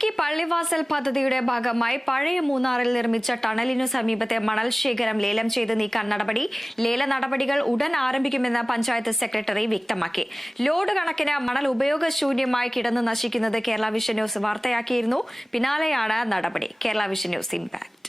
ഇടുക്കി പള്ളിവാസൽ പദ്ധതിയുടെ ഭാഗമായി പഴയ മൂന്നാറിൽ നിർമ്മിച്ച ടണലിനു സമീപത്തെ മണൽ ശേഖരം ലേലം ചെയ്ത് നീക്കാൻ നടപടി. ലേല നടപടികൾ ഉടൻ ആരംഭിക്കുമെന്ന് പഞ്ചായത്ത് സെക്രട്ടറി വ്യക്തമാക്കി. ലോഡ് കണക്കിന് മണൽ ഉപയോഗശൂന്യമായി കിടന്ന് നശിക്കുന്നത് കേരള വിഷൻ ന്യൂസ് വാർത്തയാക്കിയിരുന്നു. പിന്നാലെയാണ് നടപടി. Kerala Vision News impact.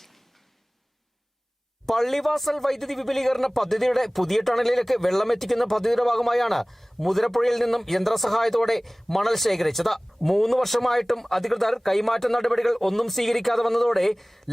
Pallivasal വൈദ്യുതി വിപുലീകരണ പദ്ധതിയുടെ പുതിയ ടണലിലേക്ക് വെള്ളമെത്തിക്കുന്ന പദ്ധതിയുടെ ഭാഗമായാണ് മുതിരപ്പുഴയിൽ നിന്നും യന്ത്രസഹായത്തോടെ മണൽ ശേഖരിച്ചത്. മൂന്ന് വർഷമായിട്ടും അധികൃതർ കൈമാറ്റ നടപടികൾ ഒന്നും സ്വീകരിക്കാതെ വന്നതോടെ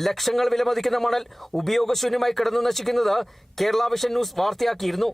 ലക്ഷങ്ങൾ വിലമതിക്കുന്ന മണൽ ഉപയോഗശൂന്യമായി കിടന്നു നശിക്കുന്നത് കേരള വിഷൻ ന്യൂസ് വാർത്തയാക്കിയിരുന്നു.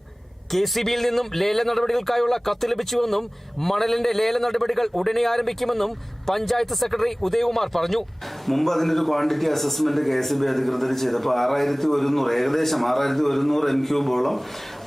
കെ സി ബിയിൽ നിന്നും ലേല നടപടികൾക്കായുള്ള കത്ത് ലഭിച്ചുവെന്നും മണലിന്റെ ലേല നടപടികൾ ഉടനെ ആരംഭിക്കുമെന്നും പഞ്ചായത്ത് സെക്രട്ടറി ഉദയകുമാർ പറഞ്ഞു. മുമ്പ് അതിനൊരു quantity assessment K S B അധികൃതർ ചെയ്തപ്പോൾ ആറായിരത്തി ഒരുന്നൂറ് ഏകദേശം ആറായിരത്തി ഒരുന്നൂറ് എം ക്യൂബോളം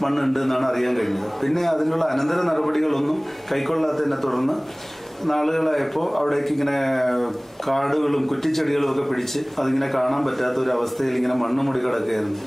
മണ്ണുണ്ട് എന്നാണ് അറിയാൻ കഴിഞ്ഞത്. പിന്നെ അതിനുള്ള അനന്തര നടപടികളൊന്നും കൈക്കൊള്ളാത്തതിനെ തുടർന്ന് നാളുകളായപ്പോൾ അവിടേക്ക് ഇങ്ങനെ കാടുകളും കുറ്റിച്ചെടികളും ഒക്കെ പിടിച്ച് അതിങ്ങനെ കാണാൻ പറ്റാത്ത ഒരു അവസ്ഥയിൽ ഇങ്ങനെ മണ്ണ് മുടി കിടക്കുകയായിരുന്നു.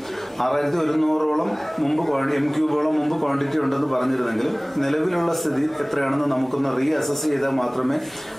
ആറായിരത്തി ഒരുന്നൂറോളം മുമ്പ് എം ക്യൂബോളം മുമ്പ് ക്വാണ്ടിറ്റി ഉണ്ടെന്ന് പറഞ്ഞിരുന്നെങ്കിലും നിലവിലുള്ള സ്ഥിതി എത്രയാണെന്ന് നമുക്കൊന്ന് റീ അസസ് ചെയ്താൽ മാത്രമേ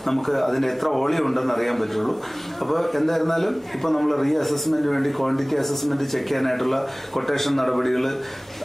നമുക്ക് അതിന്റെ എത്ര ഓളി ഉണ്ടെന്ന് അറിയാൻ പറ്റുള്ളൂ. അപ്പോൾ എന്തായിരുന്നാലും ഇപ്പോൾ നമ്മൾ റീ അസസ്മെന്റ് വേണ്ടി ക്വാണ്ടിറ്റി അസസ്മെന്റ് ചെക്ക് ചെയ്യാനായിട്ടുള്ള കൊട്ടേഷൻ നടപടികൾ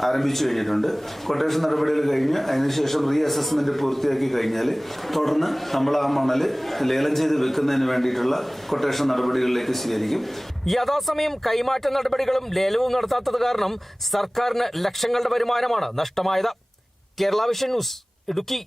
ആരംഭിച്ചു കഴിഞ്ഞിട്ടുണ്ട്. കൊട്ടേഷൻ നടപടികൾ കഴിഞ്ഞ് അതിനുശേഷം റീ അസസ്മെന്റ് പൂർത്തിയാക്കി കഴിഞ്ഞാൽ തുടർന്ന് നമ്മൾ ആ മണൽ ലേലം ചെയ്ത് വെക്കുന്നതിന് വേണ്ടിയിട്ടുള്ള കൊട്ടേഷൻ നടപടികളിലേക്ക് സ്വീകരിക്കും. യഥാസമയം കൈമാറ്റ നടപടികളും ലേലവും നടത്താത്തത് കാരണം സർക്കാരിന് ലക്ഷങ്ങളുടെ വരുമാനമാണ് നഷ്ടമായത്. Kerala Vision News Idukki.